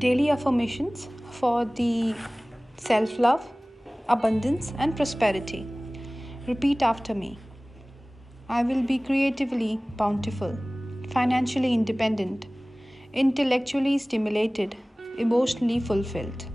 daily affirmations for the self love, abundance, and prosperity. Repeat after me I will be creatively bountiful, financially independent, intellectually stimulated, emotionally fulfilled.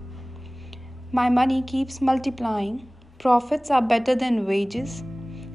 My money keeps multiplying, profits are better than wages.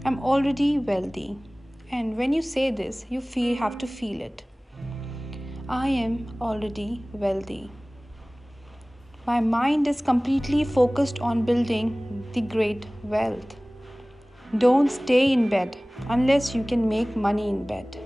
I'm already wealthy. And when you say this, you feel have to feel it. I am already wealthy. My mind is completely focused on building the great wealth. Don't stay in bed unless you can make money in bed.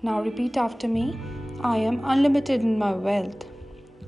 Now repeat after me I am unlimited in my wealth.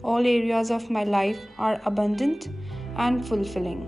All areas of my life are abundant and fulfilling.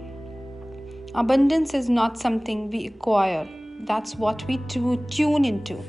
Abundance is not something we acquire, that's what we tune into.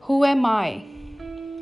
Who am I?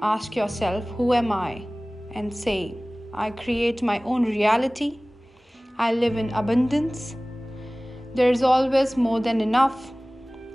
Ask yourself, Who am I? and say, I create my own reality. I live in abundance. There is always more than enough.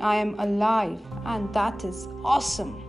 I am alive, and that is awesome.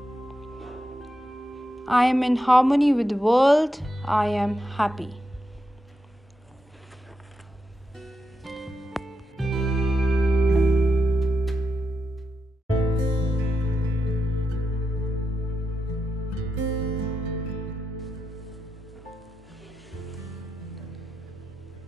I am in harmony with the world. I am happy.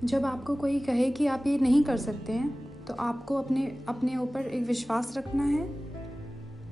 जब आपको कोई कहे कि आप ये नहीं कर सकते हैं तो आपको अपने अपने ऊपर एक विश्वास रखना है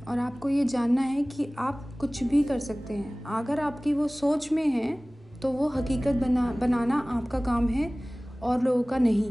और आपको ये जानना है कि आप कुछ भी कर सकते हैं। अगर आपकी वो सोच में है तो वो हकीकत बना, बनाना आपका काम है और लोगों का नहीं।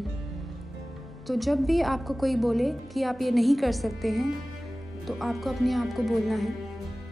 तो जब भी आपको कोई बोले कि आप ये नहीं कर सकते हैं तो आपको अपने आप को बोलना है।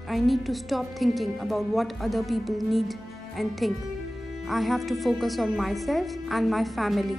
I need to stop thinking about what other people need and think I have to focus on myself and my family.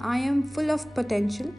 I am full of potential.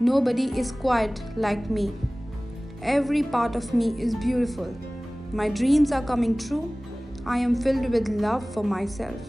Nobody is quite like me. Every part of me is beautiful. My dreams are coming true. I am filled with love for myself.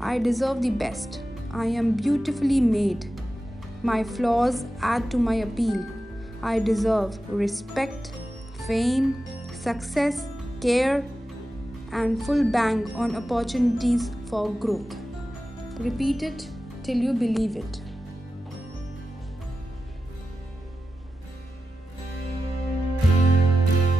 I deserve the best. I am beautifully made. My flaws add to my appeal. I deserve respect, fame, success, care, and full bang on opportunities for growth. Repeat it till you believe it.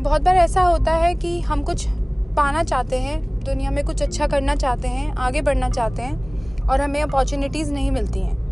बहुत बार ऐसा होता है कि हम कुछ पाना चाहते हैं, दुनिया में कुछ अच्छा करना चाहते हैं, आगे बढ़ना चाहते हैं और हमें अपॉर्चुनिटीज़ नहीं मिलती हैं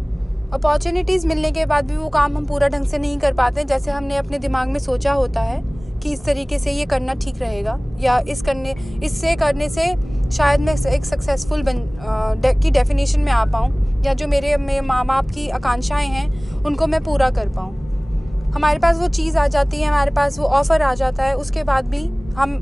अपॉर्चुनिटीज़ मिलने के बाद भी वो काम हम पूरा ढंग से नहीं कर पाते जैसे हमने अपने दिमाग में सोचा होता है कि इस तरीके से ये करना ठीक रहेगा या इस करने इससे करने से शायद मैं एक सक्सेसफुल बन आ, की डेफिनेशन में आ पाऊँ या जो मेरे मेरे माँ बाप की आकांक्षाएँ हैं उनको मैं पूरा कर पाऊँ। हमारे पास वो चीज़ आ जाती है हमारे पास वो ऑफ़र आ जाता है उसके बाद भी हम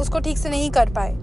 उसको ठीक से नहीं कर पाए।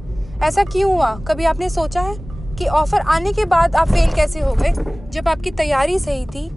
ऐसा क्यों हुआ? कभी आपने सोचा है? कि ऑफ़र आने के बाद आप फेल कैसे हो गए? जब आपकी तैयारी सही थी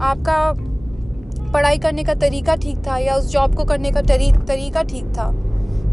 आपका पढ़ाई करने का तरीका ठीक था या उस जॉब को करने का तरी, तरीका ठीक था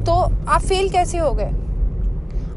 तो आप फेल कैसे हो गए?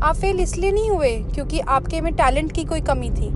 आप फेल इसलिए नहीं हुए क्योंकि आपके में टैलेंट की कोई कमी थी।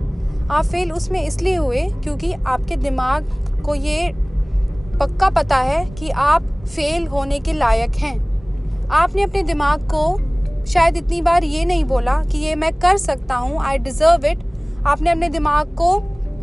आप फेल उसमें इसलिए हुए क्योंकि आपके दिमाग को ये पक्का पता है कि आप फेल होने के लायक हैं। आपने अपने दिमाग को शायद इतनी बार ये नहीं बोला कि ये मैं कर सकता हूँ आई डिज़र्व इट आपने अपने दिमाग को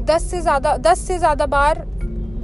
दस से ज़्यादा, दस से ज़्यादा बार,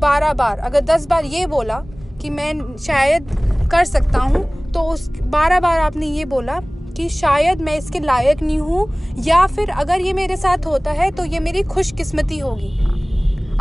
बारह बार, अगर दस बार ये बोला कि मैं शायद कर सकता हूँ तो उस बारह बार आपने ये बोला कि शायद मैं इसके लायक नहीं हूँ, या फिर अगर ये मेरे साथ होता है तो ये मेरी खुशकिस्मती होगी।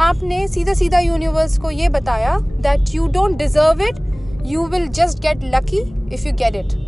आपने सीधा सीधा यूनिवर्स को ये बताया that you don't deserve it you will just get lucky if you get it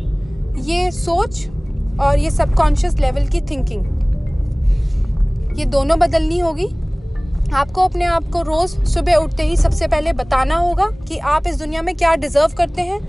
ये सोच और ये सबकॉन्शियस लेवल की थिंकिंग ये दोनों बदलनी होगी। आपको अपने आप को रोज़ सुबह उठते ही सबसे पहले बताना होगा कि आप इस दुनिया में क्या डिज़र्व करते हैं,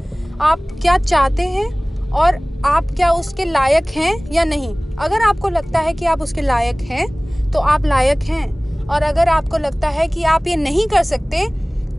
आप क्या चाहते हैं और आप क्या उसके लायक हैं या नहीं। अगर आपको लगता है कि आप उसके लायक हैं तो आप लायक हैं। और अगर आपको लगता है कि आप ये नहीं कर सकते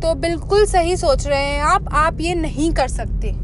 तो बिल्कुल सही सोच रहे हैं आप आप ये नहीं कर सकते।